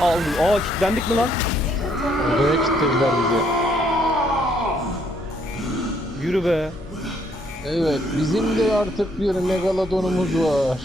aldı. Aa kilitlendik mi lan? Odaya kilitlediler bizi. Yürü be. Evet bizim de artık bir megalodonumuz var.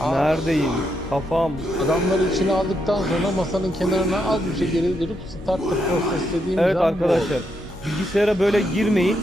Aa, Neredeyim? Kafam. Adamları içine aldıktan sonra masanın kenarına az bir şey geri durup start the process dediğimiz Evet an bu arkadaşlar. oldu. Bilgisayara böyle girmeyin.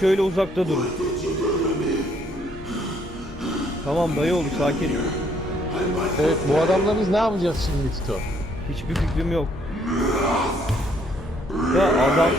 Şöyle uzakta durun. Tamam dayı oğlu sakin. Evet bu adamla biz ne yapacağız şimdi Tito? Hiçbir fikrim yok. Ya adam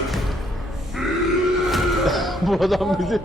bu adam bizi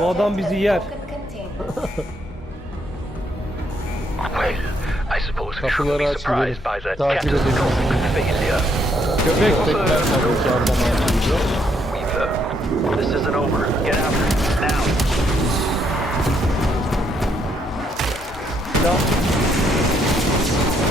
bu adam bizi yer. Well, I suppose we shouldn't kapıları be aç surprised gidelim. by the Takip edelim. catastrophic failure. Köpek. Köpekler tabii. We've, uh, this isn't over. Get after it now. Silah.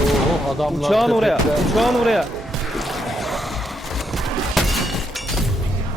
Oo adamlar Uçağın oraya. Uçağın oraya.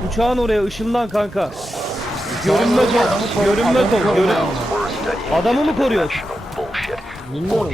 Uçağın oraya ışınlan kanka. Görünmez ol. Görünmez ol. Görün. Adamı mı koruyor? Bilmiyorum.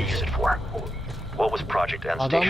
Adam-?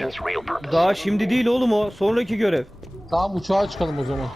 Daha şimdi değil oğlum o. Sonraki görev. Tamam uçağa çıkalım o zaman.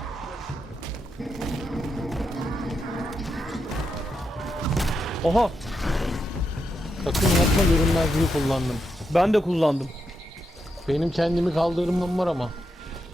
Oha. Sakın yapma görünmezliği kullandım. Ben de kullandım. Benim kendimi kaldırmam var ama.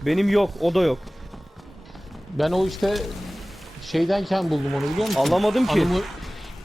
Benim yok. O da yok. Ben o işte şeydenken buldum onu biliyor musun? Alamadım ki. Anomo-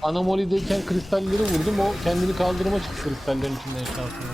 Anomalideyken kristalleri vurdum o kendini kaldırıma çıktı kristallerin içinden şansına.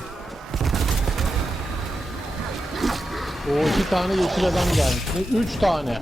O iki tane yeşil adam gelmiş. Ne, Üç tane.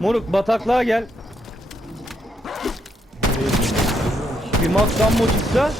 Moruk bataklığa gel. Bir Max Gammo çıksa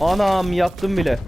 Anam yattım bile.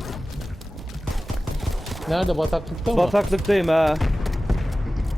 Nerede bataklıkta mı? Bataklıktayım ha.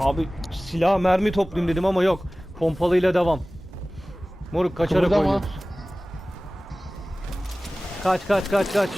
Abi silah mermi toplayayım dedim ama yok. Pompalıyla devam. Moruk kaçarak Kıpırdama. oynuyoruz. Kaç kaç kaç kaç.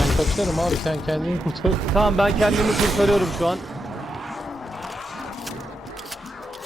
Ben kaçarım abi sen kendini kurtar. Tamam ben kendimi kurtarıyorum şu an.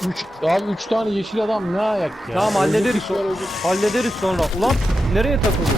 Üç, abi üç tane yeşil adam ne ayak ya. Tamam hallederiz. Öldük. Hallederiz sonra. Ulan nereye takıldı?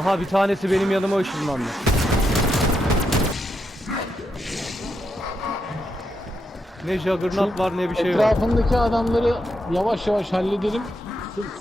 Aha bir tanesi benim yanıma ışınlandı. Ne Juggernaut var ne bir şey var. Etrafındaki adamları yavaş yavaş halledelim.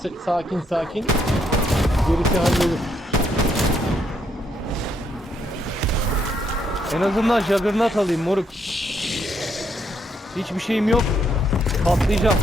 S- sakin sakin. Gerisi halleder. En azından Juggernaut alayım moruk. Hiçbir şeyim yok. Patlayacağım.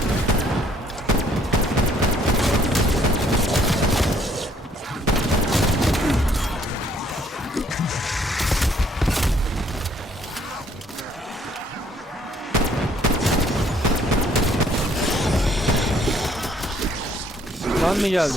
Sen mi geldin?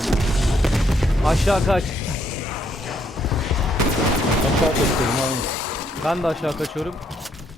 Aşağı kaç. Aşağı kaçıyorum abi. Ben de aşağı kaçıyorum.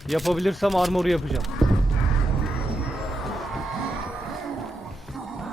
Yapabilirsem armoru yapacağım.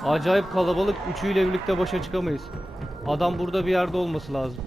Acayip kalabalık. Üçüyle birlikte başa çıkamayız. Adam burada bir yerde olması lazım.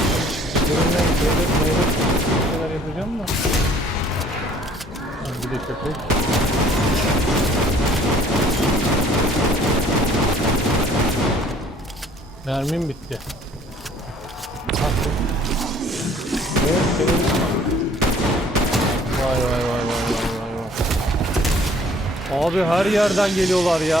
Abi her yerden geliyorlar ya.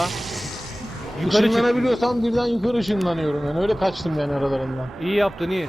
Yukarı çık. Işınlanabiliyorsam birden yukarı ışınlanıyorum yani öyle kaçtım yani aralarından. İyi yaptın iyi.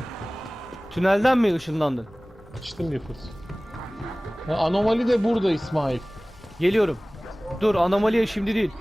Tünelden mi ışınlandın? Kaçtım bir fırs. Ya, anomali de burada İsmail. Geliyorum. Dur anomaliye şimdi değil.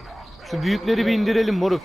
Şu büyükleri bir indirelim moruk.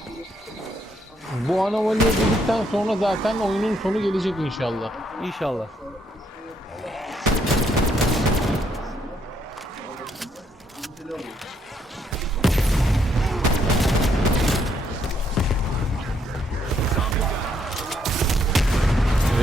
Bu anomaliye girdikten sonra zaten oyunun sonu gelecek inşallah. İnşallah.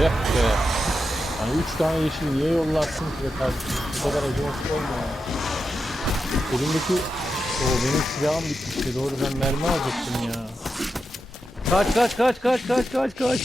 Evet be. Hani üç tane yeşil niye yollarsın ki be kardeşim? Bu kadar acımasız olma. Elimdeki O benim silahım bitmişti. Doğru ben mermi alacaktım ya. Kaç kaç kaç kaç kaç kaç kaç.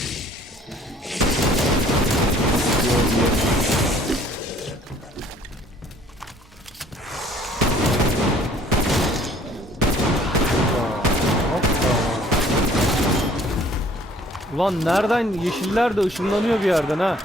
Ulan nereden yeşiller de ışınlanıyor bir yerden ha.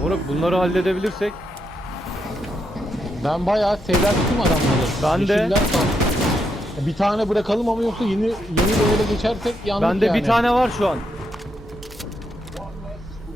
Moruk bunları halledebilirsek Ben bayağı seyrelttim adamları. Ben de. Yeşiller kaldı. Bir tane bırakalım ama yoksa yeni yeni levele geçersek yandık bende yani. bir tane var şu an.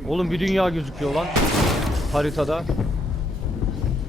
Oğlum bir dünya gözüküyor lan haritada.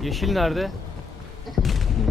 Yeşil nerede?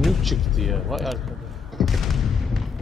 Nük çıktı ya. Vay arkadaş.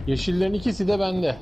Yeşillerin ikisi de bende.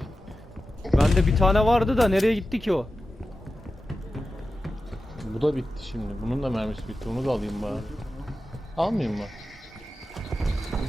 Bende bir tane vardı da nereye gitti ki o? Bu da bitti şimdi. Bunun da mermisi bitti. Onu da alayım bari. Almayayım mı?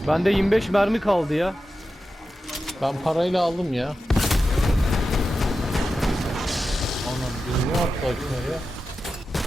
Bende 25 mermi kaldı ya. Ben parayla aldım ya.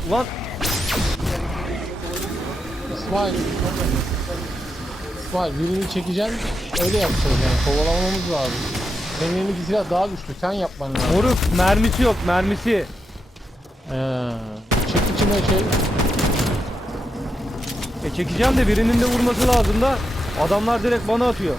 Ulan İsmail. İsmail birini çekeceksin. Öyle yapacağız yani. Kovalamamız lazım. Senin elindeki silah daha güçlü. Sen yapman lazım. moruk mermisi yok mermisi. Ee, çek içine şey. E çekeceğim de birinin de vurması lazım da adamlar direkt bana atıyor.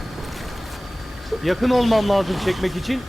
Yakın olmam lazım çekmek için.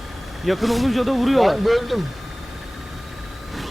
Yakın olunca da vuruyorlar. Ben böldüm.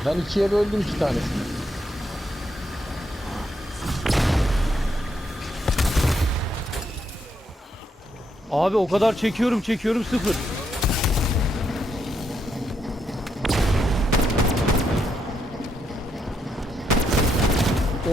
Ben ikiye böldüm iki tanesini. Abi o kadar çekiyorum çekiyorum sıfır.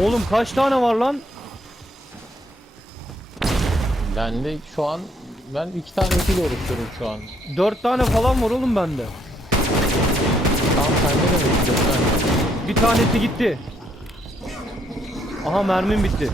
Oğlum kaç tane var lan? Ben de şu an ben iki tanesiyle uğraşıyorum şu an. Dört tane falan var oğlum bende. Tam sende de mi? Tane. Bir tanesi gitti. Aha mermim bitti.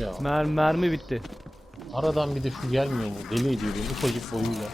Ya, Mer mermi bitti. aradan bir de şu gelmiyor mu? Deli ediyor beni ufacık boyuyla.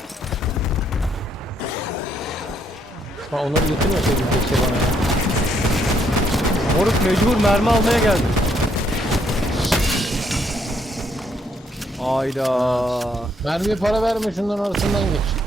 Ha onları getirmeseydin keşke bana ya. Moruk mecbur mermi almaya geldim. Ayda. Mermiye para verme şunların arasından geç.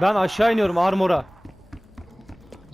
Ben aşağı iniyorum armora.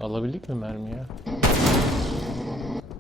Alabildik mi mermi ya?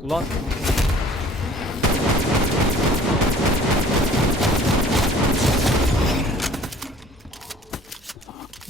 Ulan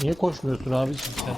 Niye koşmuyorsun abiciğim sen?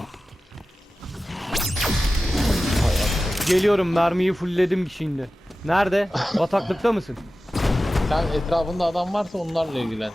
geliyorum mermiyi fullledim şimdi. Nerede? Bataklıkta mısın? Sen etrafında adam varsa onlarla ilgilen.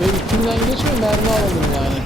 Ve üstünden geçme mermi alalım yani.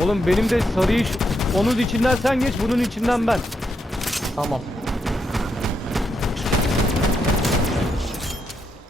Oğlum benim de sarı iş onun içinden sen geç bunun içinden ben. Tamam.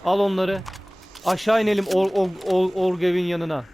Al onları. Aşağı inelim Or Or Or Orgev'in yanına.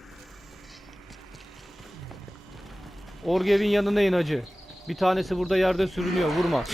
Orgev'in yanına in hacı. Bir tanesi burada yerde sürünüyor vurma.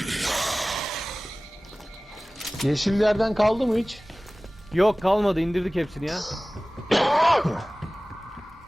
Yeşillerden kaldı mı hiç? Yok kalmadı indirdik hepsini ya.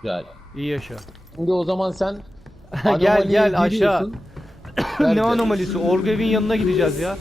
Gel. İyi yaşa. Şimdi o zaman sen gel gel aşağı. ne anomalisi? Orgev'in yanına gideceğiz ya.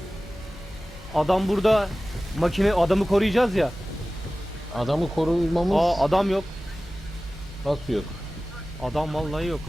Adam burada makine adamı koruyacağız ya. Adamı korumamız Aa adam yok. nasıl yok? Adam vallahi yok.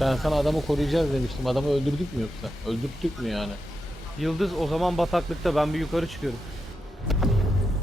Ben sana adamı koruyacağız demiştim. Adamı öldürdük mü yoksa? Öldürttük mü yani? Yıldız o zaman bataklıkta ben bir yukarı çıkıyorum.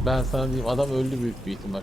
Ben sana diyeyim adam öldü büyük bir ihtimal.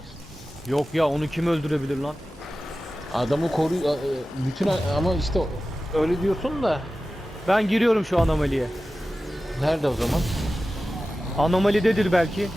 Yok ya onu kim öldürebilir lan? Adamı koru e, bütün ama işte öyle diyorsun da Ben giriyorum şu anomaliye. nerede o zaman? Anomalidedir belki.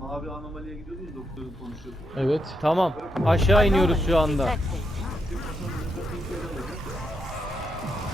Mavi anomaliye gidiyordunuz doktorun konuşuyordu. Evet. Tamam. Aşağı iniyoruz şu anda.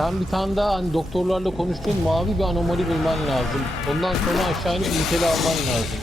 Sen bir tane daha hani doktorlarla konuştuğun mavi bir anomali bulman lazım. Ondan sonra aşağı inip niteli alman lazım.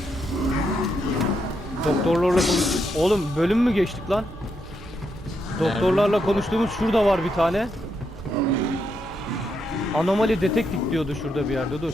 Doktorlarla konuş. Oğlum bölüm mü geçtik lan? Doktorlarla konuştuğumuz şurada var bir tane. Anomali detektik diyordu şurada bir yerde dur.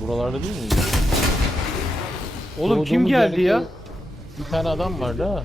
Buralarda değil mi? Oğlum kim Doğduğumuz geldi yerdeki ya? Bir tane adam vardı ha.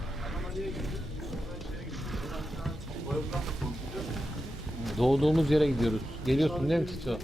Doğduğumuz yere gidiyoruz. Geliyorsun değil mi Tito?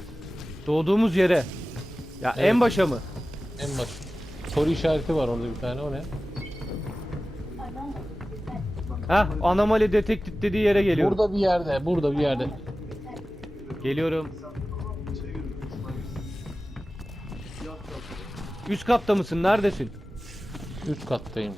Doğduğumuz yere. Ya Evet. en başa mı? En baş. Soru işareti var orada bir tane o ne? Heh anomali detektik dediği yere geliyorum. Burada bir yerde, burada bir yerde. Geliyorum. Üst katta mısın? Neredesin? Üst kattayım.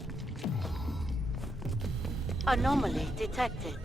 Anomaly detected.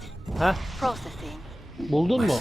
Processing. Buldun mu?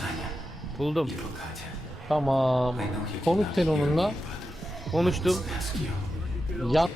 buldum. Tamam. Konuş sen onunla. Konuştum. Yat.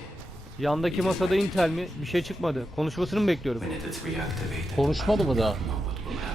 Yandaki masada Intel mi? Bir şey çıkmadı. Konuşmasını mı bekliyorum? Konuşmadı mı daha?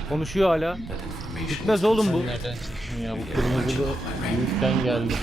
Konuşuyor hala. Gitmez oğlum bu. Nereden çıktın ya? Bu kırmızılı büyükten geldi.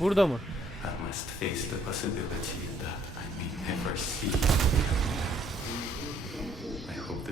Burada mı?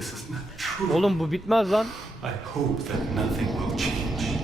This is not true. Oğlum bu bitmez lan. I hope that nothing will change.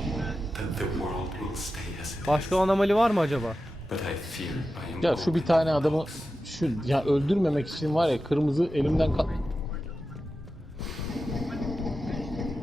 That the world will stay as it is. Başka anomali var mı acaba? But I fear I am Ya şu bir tane adamı şu ya öldürmemek için var ya kırmızı elimden ka-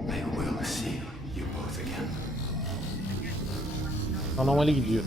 I will see you both again. anomali gidiyor.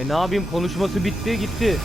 E ne yapayım konuşması bitti gitti.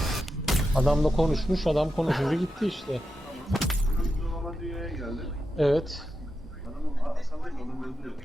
Adamla konuşmuş, adam konuşunca gitti işte. Dünyaya geldi. Evet. Adamın arkasındaki adam öldürüyor.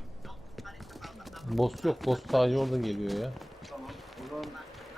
Boss yok, boss sadece orada geliyor ya. Tamam. O zaman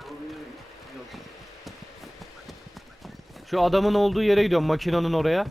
doğru yere git. Yat. Şu adamın olduğu yere gidiyorum makinenin oraya.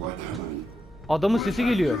Burada. Adamın sesi geliyor.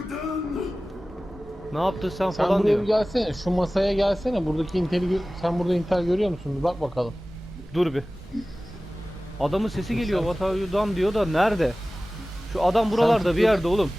Ne yaptın sen Sen falan buraya diyor. bir gelsene, şu masaya gelsene. Buradaki inteli gö- sen burada intel görüyor musun? Bir bak bakalım. Dur bir. Adamın sesi geliyor What are you done diyor da nerede? Şu adam buralarda bir yerde oğlum.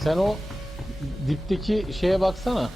Sen o dipteki şeye baksana.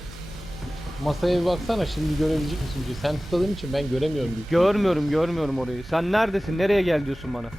Masaya bir baksana şimdi görebilecek misin? şey? Sen tıkladığın için ben göremiyorum. büyük. Görmüyorum görmüyorum orayı. Sen neredesin? Nereye gel diyorsun bana?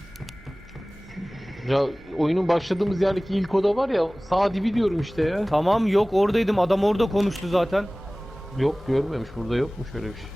Ya oyunun başladığımız yerdeki ilk oda var ya sağ dibi diyorum işte ya. Tamam yok oradaydım. Adam orada konuştu zaten. Yok görmemiş burada yokmuş öyle bir şey.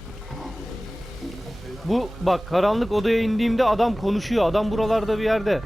Bu bak karanlık odaya indiğimde adam konuşuyor. Adam buralarda bir yerde.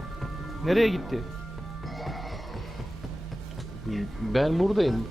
Nereye gitti? Ben buradayım.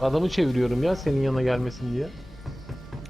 Adamı çeviriyorum ya senin yanına gelmesin diye.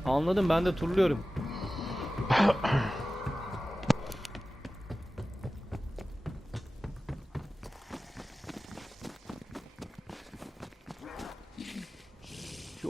Anladım ben de turluyorum.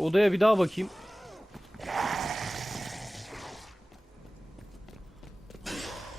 odaya bir daha bakayım.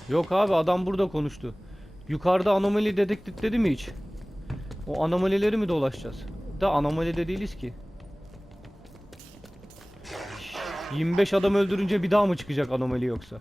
Yok abi adam burada konuştu. Yukarıda anomali dedektif dedi mi hiç? O anomalileri mi dolaşacağız? Da anomalide değiliz ki. 25 adam öldürünce bir daha mı çıkacak anomali yoksa?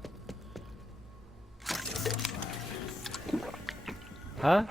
Ha?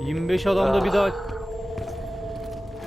25 adam da bir daha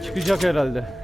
çıkacak herhalde.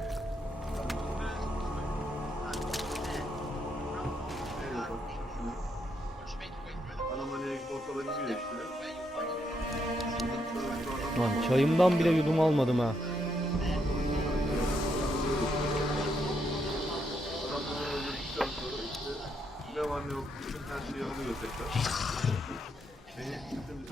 Çayımdan bile yudum almadım ha.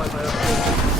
Adam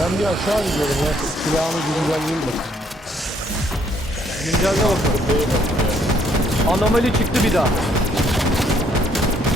Ben bir aşağı gidiyorum ya. Silahımı güncelleyeyim bakayım. Güncelde bakalım. Anomali çıktı bir daha.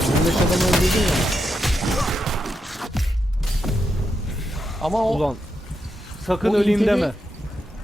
25 adam öldürdün ya. Ama o Ulan sakın O öleyim inteli- deme.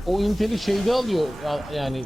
o inteli şeyde alıyor Ya- yani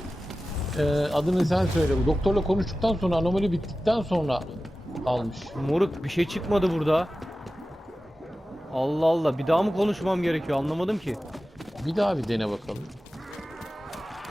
e, adını sen söyle. Doktorla konuştuktan sonra anomali bittikten sonra almış. Moruk bir şey çıkmadı burada. Allah Allah bir daha mı konuşmam gerekiyor anlamadım ki. Bir daha bir dene bakalım.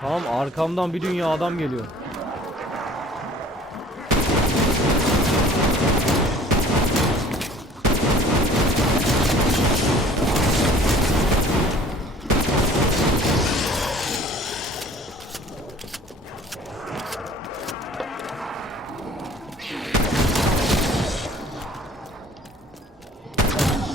Tamam arkamdan bir dünya adam geliyor.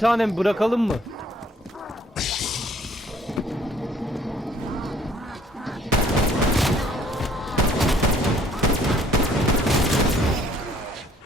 Bir tane bırakalım mı?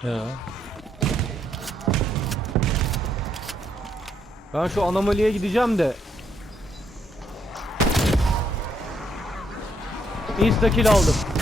Ya. Ben şu anomaliye gideceğim de. Insta aldım.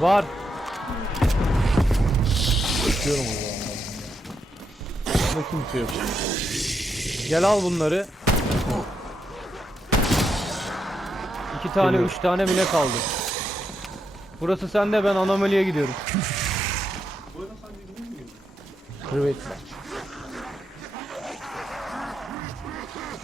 Var. Bakıyorum o zaman. Burada kimse yok. Gel al bunları. İki tane, Geliyorum. üç tane mi ne kaldı? Burası sende ben anomaliye gidiyorum. Evet.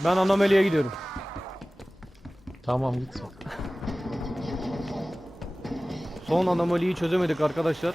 Ben anomaliye gidiyorum. Tamam git. Son anomaliyi çözemedik arkadaşlar.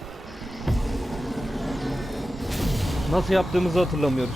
Nasıl yaptığımızı hatırlamıyoruz.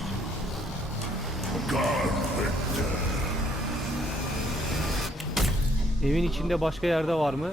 Evin içinde başka yerde var mı?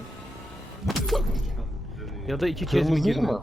Ya da iki kez mi Kırmızı mı?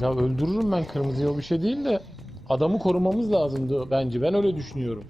Ya öldürürüm ben kırmızıyı o bir şey değil de adamı korumamız lazımdı bence. Ben öyle düşünüyorum.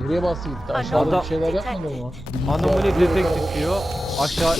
Nereye bastı gitti? Aşağıda Adam- bir şeyler yapmadı mı? Anomali detektif diyor. Aşağı...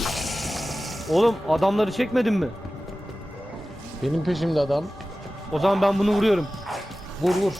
Oğlum adamları çekmedin mi? Benim peşimde adam. O zaman ben bunu vuruyorum. Vur vur.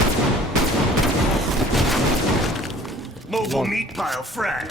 Mobile meat pile frag.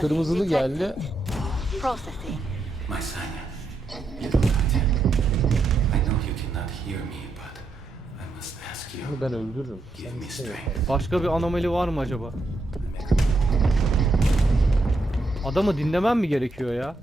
Kırmızılı geldi. Processing. My son, you don't. I know you cannot hear me, but I must ask you. Bunu ben öldürürüm. Give me strength. Başka bir anomali var mı acaba? Adamı dinlemem mi gerekiyor ya?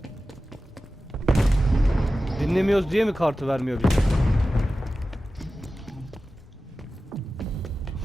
Dinlemiyoruz diye mi kartı vermiyor bize?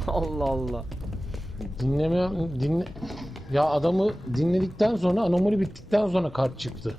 Allah Allah. Dinlemiyorum. Dinle... Ya adamı dinledikten sonra anomali bittikten sonra kart çıktı.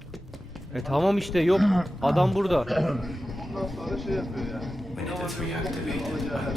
E tamam işte yok. Adam burada. Bundan sonra şey yapıyor yani. When it is reactivated, will happen.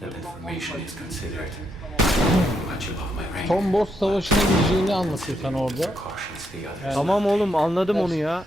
That information is considered Son boss savaşına gireceğini anlatıyor sana orada. Others. Tamam oğlum anladım onu ya.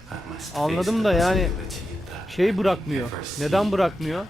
Anladım da yani şey bırakmıyor. Neden bırakmıyor?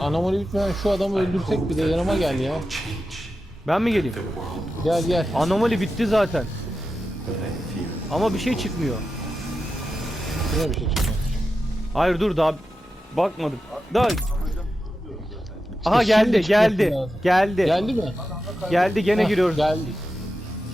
Anomali bitmeden şu adamı öldürsek bir de yanıma gel ya. Ben mi geleyim? Gel gel. Anomali bitti zaten. Ama bir şey çıkmıyor. Yine bir şey çıkmaz. Hayır dur daha bakmadım. Daha Aha geldi geldi. lazım. Geldi. Geldi mi? Geldi gene Heh, giriyoruz. Geldi.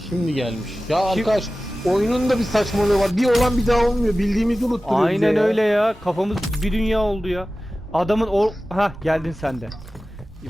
Şimdi gelmiş. Ya arkadaş oyunun da bir saçmalığı var. Bir olan bir daha olmuyor. Bildiğimizi unutturuyor bize Aynen ya. öyle ya. Kafamız bir dünya oldu ya. Adamın o ha geldin sen de.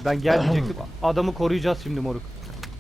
Ben gel diyecektim. Adamı koruyacağız şimdi moruk.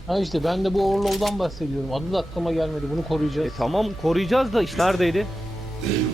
Ha işte ben de bu Orlov'dan bahsediyorum. Adı da aklıma gelmedi. Bunu koruyacağız. E tamam koruyacağız da işte neredeydi?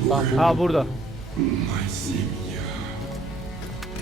Tamam. Ha burada.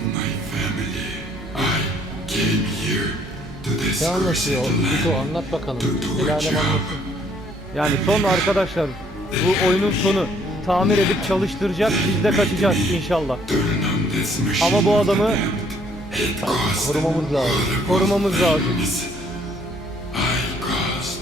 My family, Ne anlatıyor? Vito anlat bakalım. El alem anlatsın. Yani son arkadaşlar bu oyunun sonu. Tamir edip çalıştıracak biz de kaçacağız inşallah. Ama bu adamı Korumamız lazım. korumamız lazım. I caused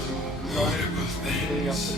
horrible things.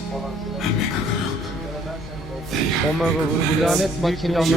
Omega grubu Lanet makineleri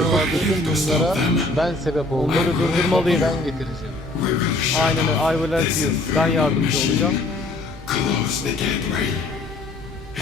bunlara ben sebep oldum. Onları durdurmalıyım. Ben getireceğim. We will shut Aynen öyle. I will help you. Ben yardımcı olacağım.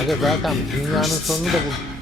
Aga zaten dünyanın sonunu da bu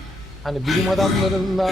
Hani bilim adamlarında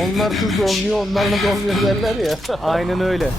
onlar hızlı olmuyor, onlarla da olmuyor derler ya. Aynen öyle.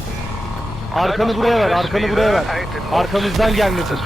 Arkanı buraya ver, arkanı buraya ver. Arkamızdan gelmesin.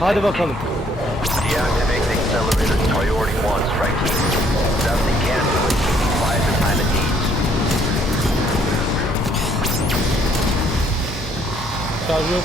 Hadi bakalım. Şarj yok.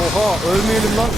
Oha ölmeyelim lan.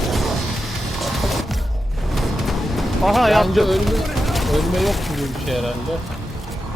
Aha Bence yaptım. ölme, ölme yok gibi bir şey herhalde.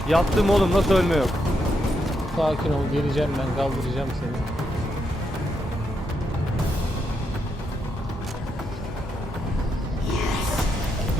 Yaptım oğlum nasıl ölme yok. Sakin ol, geleceğim ben, kaldıracağım seni.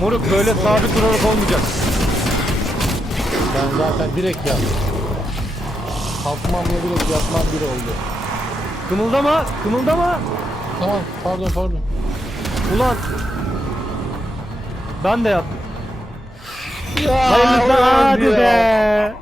Moruk böyle sabit durarak olmayacak. Ben zaten direkt yaptım. Kalkmamla direkt yatmam bir oldu. Kımıldama, kımıldama. Tamam, pardon pardon. Ulan. Ben de yaptım. Hayırlısı hadi be.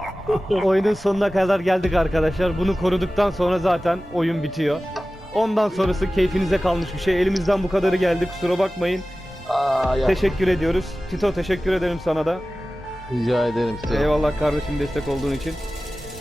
Oyunun sonuna kadar geldik arkadaşlar. Bunu koruduktan sonra zaten oyun bitiyor. Ondan sonrası keyfinize kalmış bir şey. Elimizden bu kadarı geldi. Kusura bakmayın. Aa, ya. Teşekkür ediyoruz. Tito teşekkür ederim sana da. Rica ederim size. Eyvallah kardeşim destek olduğun için.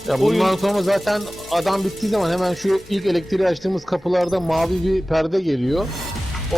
Ya bundan Oyun- sonra zaten adam bittiği zaman hemen şu ilk elektriği açtığımız kapılarda mavi bir perde geliyor.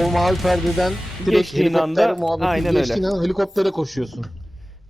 O mavi perdeden direkt Geçtiğin helikopter anda, muhabbeti aynen geçtiğin öyle. anda helikoptere koşuyorsun.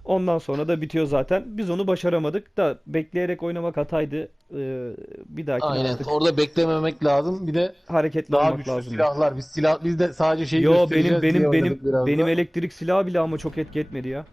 Ondan sonra da bitiyor zaten. Biz onu başaramadık da bekleyerek oynamak hataydı. Ee, bir dahaki Aynen. artık Orada beklememek lazım. Bir de hareketli daha olmak güçlü lazım. silahlar. Biz silah biz de sadece şeyi Yo benim benim benim benim da. elektrik silahı bile ama çok etki etmedi ya.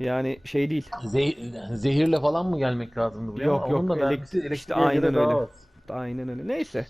Yani şey değil. Ze- zehirle falan mı gelmek lazımdı buraya? Yok, Ama yok, onun da elek- mermisi işte aynen öyle. az. Aynen öyle. Neyse.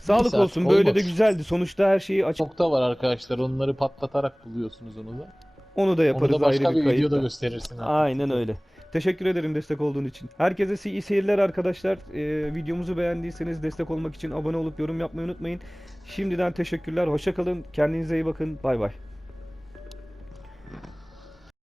Sağlık Neyse olsun. artık Böyle de güzeldi. Sonuçta her şeyi açık. Çok da var arkadaşlar. Onları patlatarak buluyorsunuz onu da. Onu da Onu yaparız da başka ayrı bir bir videoda kayıtta. gösterirsin. abi. Aynen öyle. Teşekkür ederim destek olduğun için. Herkese iyi seyirler arkadaşlar. Ee, videomuzu beğendiyseniz destek olmak için abone olup yorum yapmayı unutmayın. Şimdiden teşekkürler. Hoşça kalın. Kendinize iyi bakın. Bay bay.